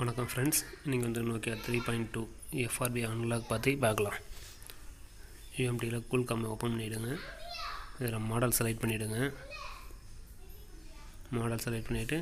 வணக்கம் ஃப்ரெண்ட்ஸ் நீங்கள் வந்து Nokia three point two FRP unlock பற்றி பார்க்கலாம். யூஎம்டியில் கூல் கம் ஓப்பன் பண்ணிவிடுங்க இதில் மாடல் செலக்ட் பண்ணிவிடுங்க மாடல் செலக்ட் பண்ணிவிட்டு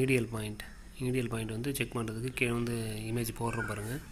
ஈடிஎல் பாயிண்ட் ஈடிஎல் பாயிண்ட் வந்து செக் பண்ணுறதுக்கு கீழே வந்து இமேஜ் போடுறோம் பாருங்கள்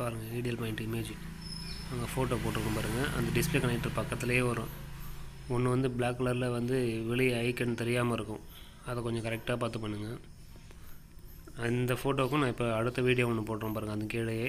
பாருங்கள் ஐடியல் பாயிண்ட் இமேஜ் அங்கே ஃபோட்டோ போட்டிருக்கோம் பாருங்கள் அந்த டிஸ்பிளே கனெக்டர் பக்கத்துலேயே வரும். ஒன்று வந்து பிளாக் கலரில் வந்து வெளியே ஐக்கன் தெரியாமல் இருக்கும். அதை கொஞ்சம் கரெக்டாக பார்த்து பண்ணுங்கள் அந்த ஃபோட்டோவுக்கும் நான் இப்போ அடுத்த வீடியோ ஒன்று போட்டுறோம் பாருங்கள் அந்த கீழேயே.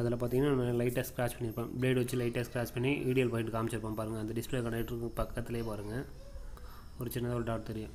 அதில் பார்த்தீங்கன்னா நான் லைட்டாக ஸ்க்ராச் பண்ணியிருப்பேன். பிளேடு வச்சு லைட்டாக ஸ்க்ராச் பண்ணி ஐடியல் பாயிண்ட் காமிச்சிருப்பேன் பாருங்கள் அந்த டிஸ்பிளே கனெக்டருக்கு பக்கத்துலேயே பாருங்கள் ஒரு சின்னதாக ஒரு டாட் தெரியும்.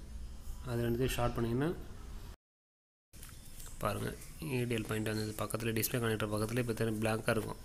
அது ரெண்டுத்தையும் ஷார்ட் பண்ணிங்கன்னா பாருங்கள் ஏடிஎல் பாயிண்ட் வந்து பக்கத்தில் டிஸ்பிளே கனெக்டர் பக்கத்தில் இப்போ தெரியும் பிளாக்காக இருக்கும்.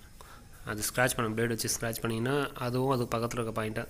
அது ஸ்க்ராச் பண்ண பிளேட் வச்சு ஸ்க்ராச் பண்ணிங்கன்னா அதுவும் அது பக்கத்தில் இருக்க பாயிண்ட்டாக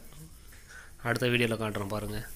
அடுத்த வீடியோவில் காட்டுறோம் பாருங்கள்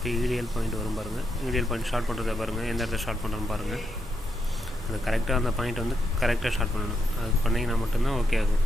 இப்போ இடியல் பாயிண்ட் வரும் பாருங்கள் இடியல் பாயிண்ட் ஷார்ட் பண்ணுறதை பாருங்கள் எந்த இடத்துல ஷார்ட் பண்ணுறோன்னு பாருங்கள் அது கரெக்டாக அந்த பாயிண்ட் வந்து கரெக்டாக ஷார்ட் பண்ணணும். அது பண்ணிங்கன்னா மட்டும்தான் ஓகே ஆகும்.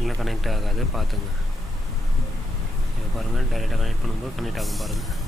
இல்லை கனெக்ட் ஆகாது பார்த்துங்க. இப்போ பாருங்கள் டைரெக்டாக கனெக்ட் பண்ணும்போது கனெக்ட் ஆகும் பாருங்கள்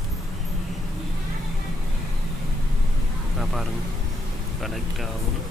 பாருங்கள் கனெக்ட் ஆகும்.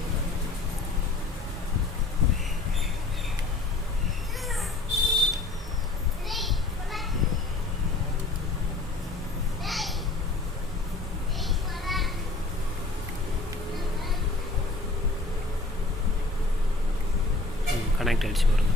கனெக்ட் ஆகிடுச்சு பாருங்கள்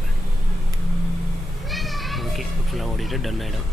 ஓகே ஃபுல்லாக ஓடிட்டு டன் ஆகிடும்